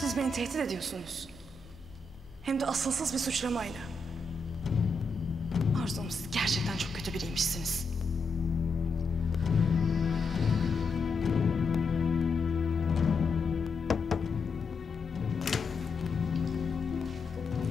Siz beni tehdit ediyorsunuz. Hem de asılsız bir suçlamayla. Arzu Hanım siz gerçekten çok kötü biriymişsiniz.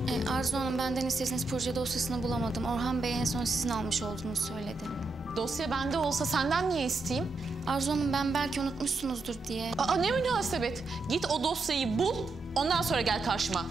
E, Arzu Hanım benden istediğiniz proje dosyasını bulamadım. Orhan Bey en son sizin almış olduğunuzu söyledi. Dosya bende olsa senden niye isteyeyim? Arzu Hanım ben belki unutmuşsunuzdur diye. Aa ne münasebet. Git o dosyayı bul, ondan sonra gel karşıma.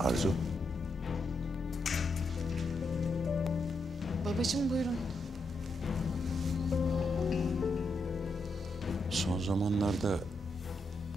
Arzu, Babacığım buyurun. Son zamanlarda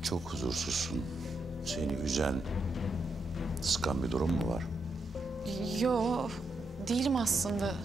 çok huzursuzsun. Seni üzen, sıkan bir durum mu var? Yo, değilim aslında.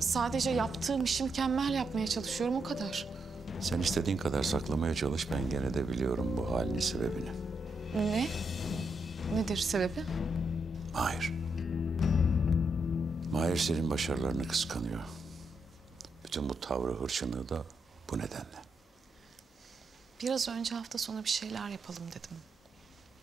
Sadece yaptığım işi mükemmel yapmaya çalışıyorum o kadar. Sen istediğin kadar saklamaya çalış, ben gene de biliyorum bu halinin sebebini. Ne? Nedir sebebi? Mahir. Mahir senin başarılarını kıskanıyor. Bütün bu tavrı hırçınlığı da bu nedenle. Biraz önce hafta sonu bir şeyler yapalım dedim.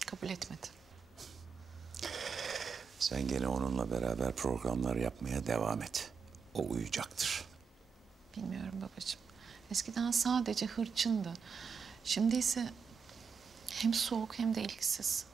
Kabul etmedi. Sen gene onunla beraber programlar yapmaya devam et. O uyuyacaktır. Bilmiyorum babacığım. Eskiden sadece hırçındı. Şimdi ise hem soğuk hem de ilgisiz.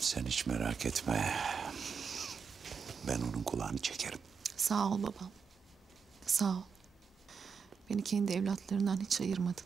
Sen hiç merak etme. Ben onun kulağını çekerim. Sağ ol babam. Sağ ol. Beni kendi evlatlarından hiç ayırmadın.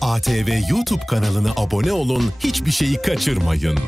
ATV YouTube kanalına abone olun, hiçbir şeyi kaçırmayın.